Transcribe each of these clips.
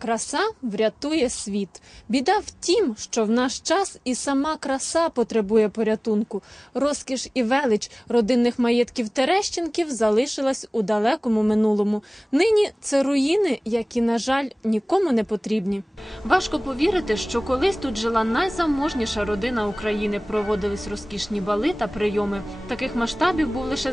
Краса врятує світ. Біда в тім, що в наш час і сама краса потребує порятунку. Розкіш і велич родинних маєтків Терещенків залишилась у далекому минулому. Нині це руїни, які, на жаль, нікому не потрібні. Важко повірити, що колись тут жила найзаможніша родина України. Проводились розкішні бали та прийоми. Таких масштабів був лише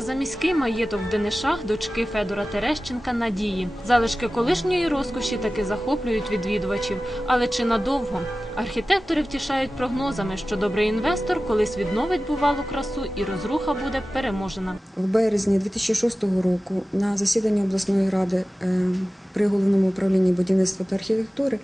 заміський маєток в Денишах дочки Федора Терещенка Надії. Залишки колишньої розкоші таки захоплюють відвідувачів. Але чи надовго? Архітектори втішають прогнозами, що добрий інвестор колись відновить бувалу красу і розруха буде переможена. В березні 2006 року на засіданні обласної ради е, при головному управлінні будівництва та архітектури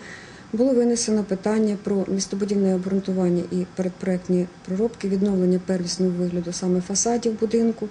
було винесено питання про містобудівне обґрунтування і передпроектні проробки відновлення первісного вигляду саме фасадів будинку.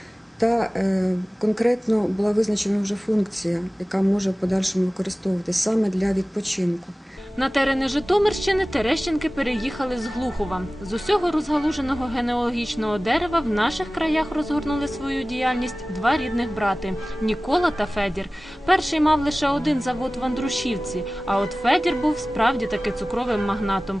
Та е, конкретно була визначена вже функція, яка може в подальшому використовуватись саме для відпочинку. На терени Житомирщини Терещенки переїхали з Глухова. З усього розгалуженого генеалогічного дерева в наших краях розгорнули свою діяльність два рідних брати Нікола та Федір. Перший мав лише один завод в Андрушівці, а от Федір був справді таки цукровим магнатом.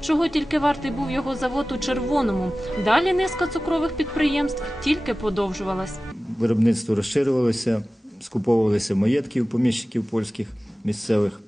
Чого тільки вартий був його завод у червоному. Далі низка цукрових підприємств тільки подовжувалась. Виробництво розширювалося, скуповувалися маєтки у поміщиків польських місцевих.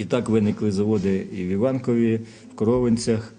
І так виникли заводи і в Іванкові, в Коровинцях,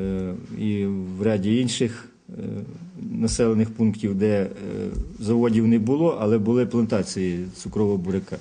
е, і в ряді інших е, населених пунктів, де е, заводів не було, але були плантації цукрового буряка.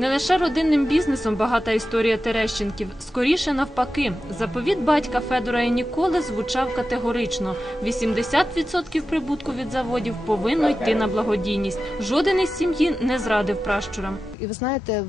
Не лише родинним бізнесом багата історія Терещенків, скоріше навпаки. Заповіт батька Федора і Ніколи звучав категорично: 80% прибутку від заводів повинно йти на благодійність. Жоден із сім'ї не зрадив пращурам. І ви знаєте,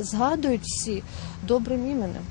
згадують всі добрим іменем.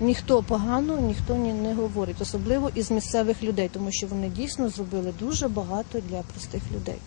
Ніхто погано, ніхто ні не говорить, особливо із місцевих людей, тому що вони дійсно зробили дуже багато для простих людей.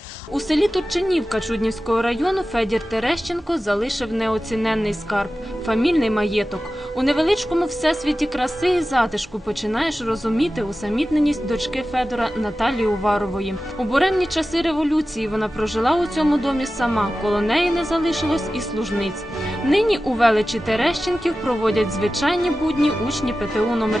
У селі Турчинівка Чуднівського району Федір Терещенко залишив неоціненний скарб фамільний маєток. У невеличкому всесвіті краси і затишку починаєш розуміти усамітненість дочки Федора Наталії Уварової. У буремні часи революції вона прожила у цьому домі сама. Коло неї не залишилось і служниць. Нині у величі Терещенків проводять звичайні будні учні ПТУ номер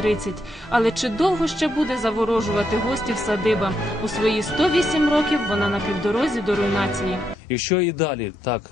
30. Але чи довго ще буде заворожувати гостів садиба? У свої 108 років вона на півдорозі до руйнації. Якщо і далі так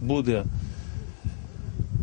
буде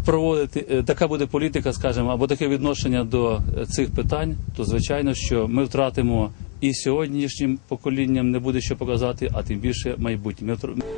проводити, е, така буде політика, скажімо, або таке відношення до е, цих питань, то звичайно, що ми втратимо і сьогоднішнім поколінням не буде що показати, а тим більше майбутнє.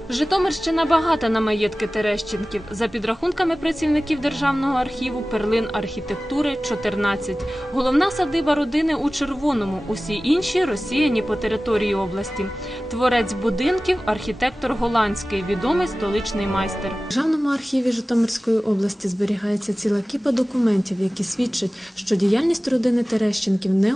Житомирщина багата на маєтки Терещенків. За підрахунками працівників державного архіву перлин архітектури 14. Головна садиба родини у червоному. Усі інші розсіяні по території області. Творець будинків архітектор голландський, відомий столичний майстер. В державному архіві Житомирської області зберігається ціла кіпа документів, які свідчать, що діяльність родини Терещенків не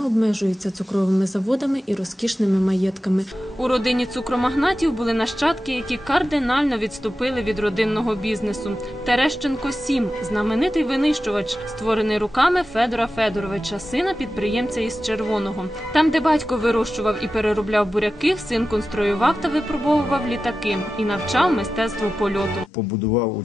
обмежується цукровими заводами і розкішними маєтками. У родині цукромагнатів були нащадки, які кардинально відступили від родинного бізнесу. Терещенко 7 знаменитий винищувач, створений руками Федора Федоровича, сина підприємця із Червоного. Там, де батько вирощував і переробляв буряки, син конструював та випробовував літаки і навчав мистецтву польоту. Побудував у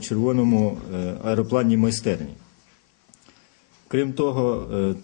червоному е, аеропланні майстерні. Крім того, е,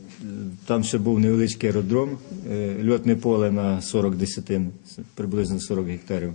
там ще був невеличкий аеродром, е, льотне поле на 40 десятин, приблизно 40 гектарів.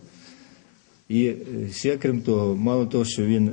І е, ще крім того, мало того, що він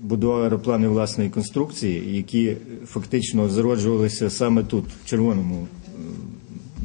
будував аероплани власної конструкції, які фактично зароджувалися саме тут, в червоному,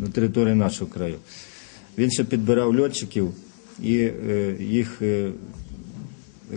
на території нашого краю. Він ще підбирав льотчиків і їх,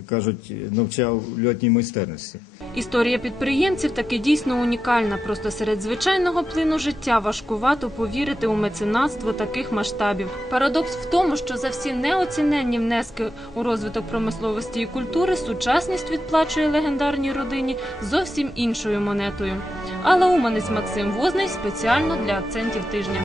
кажуть, навчав льотній майстерності. Історія підприємців таки дійсно унікальна. Просто серед звичайного плину життя важкувато повірити у меценатство таких масштабів. Парадокс в тому, що за всі неоціненні внески у розвиток промисловості і культури сучасність відплачує легендарній родині зовсім іншою монетою. Але Уманець Максим Возний спеціально для акцентів тижня.